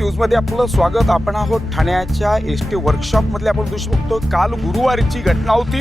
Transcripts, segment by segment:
न्यूजमध्ये आपलं स्वागत. आपण आहोत ठाण्याच्या एस टी वर्कशॉपमधले आपण दृश्य बघतो काल गुरुवारीची घटना होती.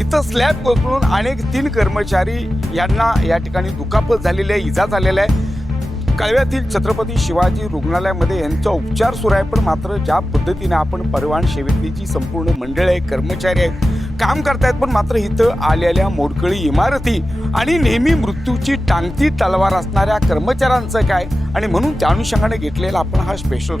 इथं स्लॅब कोसळून अनेक तीन कर्मचारी यांना या ठिकाणी दुखापत झालेली आहे इजा झालेल्या आहे. कळव्यातील छत्रपती शिवाजी रुग्णालयामध्ये यांचा उपचार सुरू आहे पण मात्र ज्या पद्धतीने आपण परिवहन सेवेतली जी संपूर्ण मंडळ आहे कर्मचारी आहेत काम करतायत पण मात्र इथं आलेल्या मोडकळी इमारती आणि नेहमी मृत्यूची टांगती तलवार असणाऱ्या कर्मचाऱ्यांचं काय? आणि म्हणून त्या अनुषंगाने घेतलेला आपण हा स्पेशल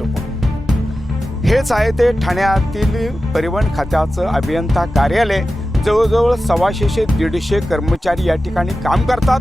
रिपोर्ट हेच आहे ते ठाण्यातील परिवहन खात्याचं अभियंता कार्यालय. जवळजवळ सव्वाशेशे दीडशे कर्मचारी या ठिकाणी काम करतात.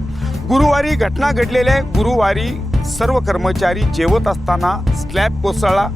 गुरुवारी घटना घडलेल्या आहे. गुरुवारी सर्व कर्मचारी जेवत असताना स्लॅब कोसळला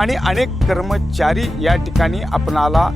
आणि अनेक कर्मचारी या ठिकाणी आपणाला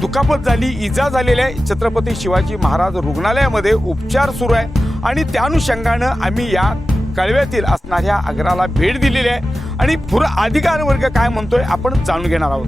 दुखापत झाली इजा झालेली आहे छत्रपती शिवाजी महाराज रुग्णालयामध्ये उपचार सुरू आहे आणि त्या अनुषंगानं आम्ही या कळव्यातील असणाऱ्या आग्राला भेट दिलेली आहे. आणि पुरं अधिकार वर्ग काय म्हणतोय आपण जाणून घेणार आहोत.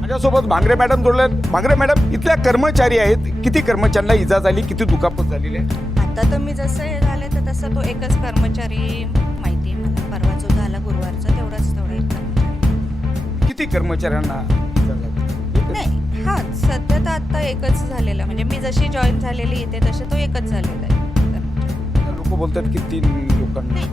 माझ्यासोबत भांगरे मॅडम जोडले भांगरे मॅडम इथल्या कर्मचारी आहेत. किती कर्मचाऱ्यांना इजा झाली किती दुखापत झालेली आहे? आता तर मी जसं हे झालं तर तसं तो एकच कर्मचारी माहिती आहे मला. परवा जो झाला गुरुवारचा तेवढाच तेवढा एक कर्मचारी. किती कर्मचाऱ्यांना इजा झाली? नाही हा सध्या तर आता एकच झालेला. म्हणजे मी जशी जॉईन झालेली इथे तसे तो एकच झालेला आहे. लोक बोलतात की तीन लोकांना. नाही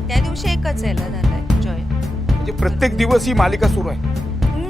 त्या दिवशी एकच यायला झालाय जॉईन म्हणजे प्रत्येक दिवस ही मालिका सुरू आहे.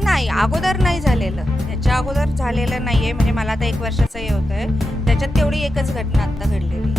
नाही अगोदर नाही झालेलं. त्याच्या अगोदर झालेलं नाहीये. म्हणजे मला आता एक वर्षाचं हे होतंय. त्याच्यात तेवढी एकच घटना आता घडलेली.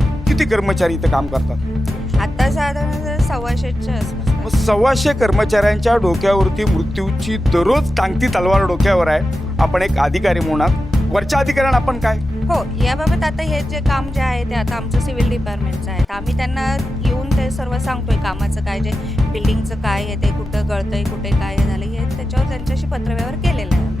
किती कर्मचारी इथं काम करतात? आता साधारण सव्वाशेच्या आसपास. मग सव्वाशे कर्मचाऱ्यांच्या डोक्यावरती मृत्यूची दररोज टांगती तलवार डोक्यावर आहे. आपण एक अधिकारी म्हणून वरच्या अधिकाऱ्यांना आपण काय? हो याबाबत आता हे जे काम जे आहे ते आता आमचं सिव्हिल डिपार्टमेंटचं आहे. आम्ही त्यांना येऊन ते सर्व सांगतोय कामाचं काय जे बिल्डिंगचं काय आहे ते कुठं गळतंय कुठे काय झालं हे त्याच्यावर त्यांच्याशी पत्रव्यवहार केलेला आहे.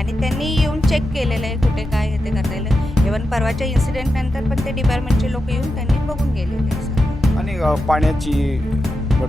आणि त्यांनी येऊन चेक केलेलं आहे कुठे काय ते करता येईल इव्हन परवाच्या इन्सिडेंट नंतर पण ते डिपार्टमेंटचे लोक येऊन त्यांनी बघून सर आणि अ, पाण्याची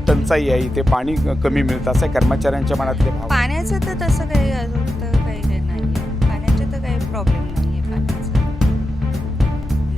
टंचाई आहे इथे पाणी कमी मिळतं असं आहे कर्मचाऱ्यांच्या मनातले भाव? पाण्याचं तर तसं काही अजून तर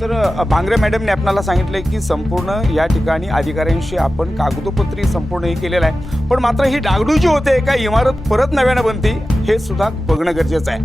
तर भांगरे मॅडमने आपला सांगितलं आहे की संपूर्ण या ठिकाणी अधिकाऱ्यांशी आपण कागदोपत्री संपूर्ण हे केलेलं आहे. पण मात्र ही डागडूजी होते का इमारत परत नव्यानं बनते हे सुद्धा बघणं गरजेचं आहे.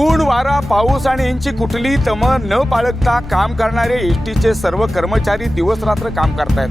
ऊन वारा पाऊस आणि यांची कुठली तम न बाळगता काम करणारे एस टीचे सर्व कर्मचारी दिवस रात्र काम करतायत.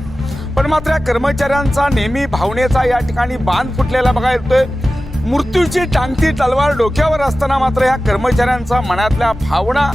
पण मात्र या कर्मचाऱ्यांचा नेहमी भावनेचा या ठिकाणी बांध फुटलेला बघायला येतोय. मृत्यूची टांगती तलवार डोक्यावर असताना मात्र या कर्मचाऱ्यांचा मनातल्या भावना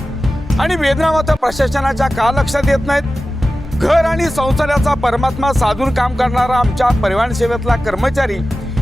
आणि वेदना मात्र प्रशासनाच्या का लक्षात येत नाहीत? घर आणि संसाराचा परमात्मा साधून काम करणारा आमच्या परिवहन सेवेतला कर्मचारी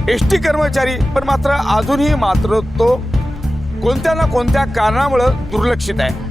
एस टी कर्मचारी पण मात्र अजूनही मात्र तो कोणत्या ना कोणत्या कारणामुळं दुर्लक्षित आहे.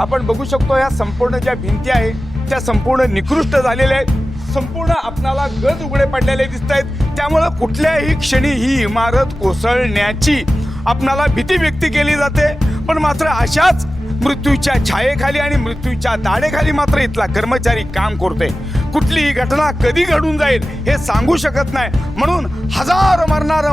आपण बघू शकतो या संपूर्ण ज्या भिंती आहेत त्या संपूर्ण निकृष्ट झालेल्या आहेत. संपूर्ण आपणाला गज उघडे पडलेले दिसत आहेत. त्यामुळं कुठल्याही क्षणी ही इमारत कोसळण्याची आपणाला भीती व्यक्त केली जाते. पण मात्र अशाच मृत्यूच्या छायेखाली आणि मृत्यूच्या दाढेखाली मात्र इथला कर्मचारी काम करतोय. कुठलीही घटना कधी घडून जाईल हे सांगू शकत नाही. म्हणून हजार मरणार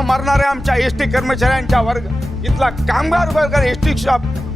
मरणाऱ्या आमच्या एस टी कर्मचाऱ्यांच्या वर्ग इथला कामगार वर्ग एस टी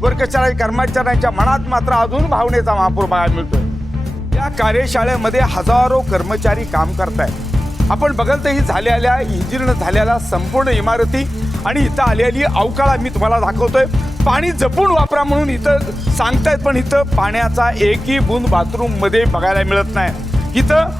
वर्गचारी कर्मचाऱ्यांच्या मनात मात्र अजून भावनेचा महापूर बघायला मिळतोय. या कार्यशाळेमध्ये हजारो कर्मचारी काम करतायत. आपण बघल तर ही झालेल्या इंजिन झालेल्या संपूर्ण इमारती आणि इथं आलेली अवकाळा मी तुम्हाला दाखवतोय. पाणी जपून वापरा म्हणून इथं सांगतायत पण इथं पाण्याचा एकही बूंद बाथरूममध्ये बघायला मिळत नाही. इथं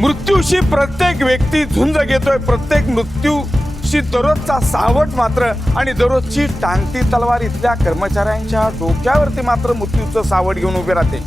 मृत्यूशी प्रत्येक व्यक्ती झुंज घेतोय प्रत्येक मृत्यूशी दररोजचा सावट मात्र आणि दररोजची टांगती तलवार इथल्या कर्मचाऱ्यांच्या डोक्यावरती मात्र मृत्यूचं सावट घेऊन उभे राहते.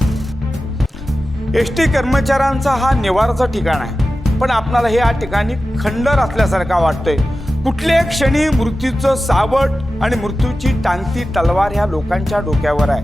एस टी कर्मचाऱ्यांचा हा निवाराचं ठिकाण आहे. पण आपणाला हे या ठिकाणी खंडर असल्यासारखा वाटतोय. कुठल्याही क्षणी मृत्यूचं सावट आणि मृत्यूची टांगती तलवार ह्या लोकांच्या डोक्यावर आहे.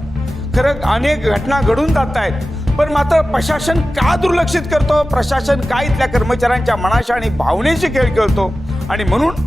खरं अनेक घटना घडून जात आहेत पण मात्र प्रशासन का दुर्लक्षित करतो? प्रशासन का इथल्या कर्मचाऱ्यांच्या मनाशी आणि भावनेशी खेळ खेळतो? आणि म्हणून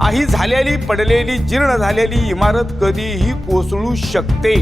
आही झालेली पडलेली जीर्ण झालेली इमारत कधीही कोसळू शकते.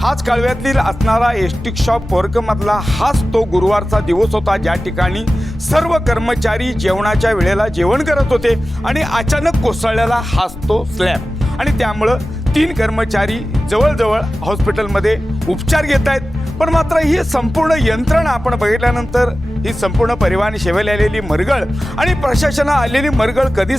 हाच कळव्यातील असणारा एसटी शॉप वर्कमधला हाच तो गुरुवारचा दिवस होता ज्या ठिकाणी सर्व कर्मचारी जेवणाच्या वेळेला जेवण करत होते आणि अचानक कोसळलेला हाच तो स्लॅब. आणि त्यामुळं तीन कर्मचारी जवळजवळ हॉस्पिटलमध्ये उपचार घेत आहेत. पण मात्र ही संपूर्ण यंत्रणा आपण बघितल्यानंतर ही संपूर्ण परिवहन सेवेला आलेली मरगळ आणि प्रशासना आलेली मरगळ कधी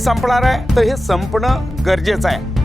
संपणार आहे? तर हे संपणं गरजेचं आहे.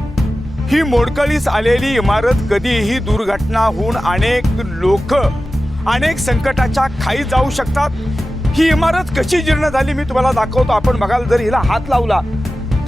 ही मोडकळीस आलेली इमारत कधीही दुर्घटना होऊन अनेक लोक अनेक संकटाच्या खाई जाऊ शकतात. ही इमारत कशी जीर्ण झाली मी तुम्हाला दाखवतो. आपण बघाल जर हिला हात लावला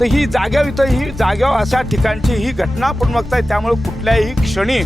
तर ही जाग्यावर इथं ही जाग्यावर अशा ठिकाणची ही घटना आपण आहे. त्यामुळे कुठल्याही क्षणी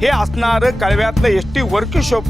हे असणारं कळव्यातलं एस टी वर्कशॉप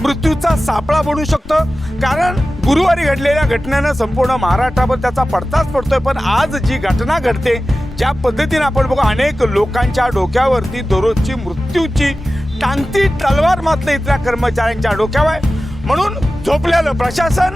मृत्यूचा सापळा बनू शकतो. कारण गुरुवारी घडलेल्या घटनेनं संपूर्ण महाराष्ट्रावर त्याचा पडताच पडतोय. पण आज जी घटना घडते ज्या पद्धतीने आपण बघू अनेक लोकांच्या डोक्यावरती दररोजची मृत्यूची टांगती तलवार मात्र इथल्या कर्मचाऱ्यांच्या डोक्यावर. आहे म्हणून झोपलेलं प्रशासन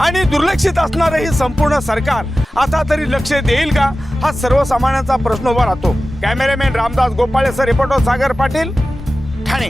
आणि दुर्लक्षित असणारं हे संपूर्ण सरकार आता तरी लक्ष देईल का? हा सर्वसामान्यांचा प्रश्न उभा राहतो. Cameraman Ramdas Gopale sir reporter Sagar Patil Thane.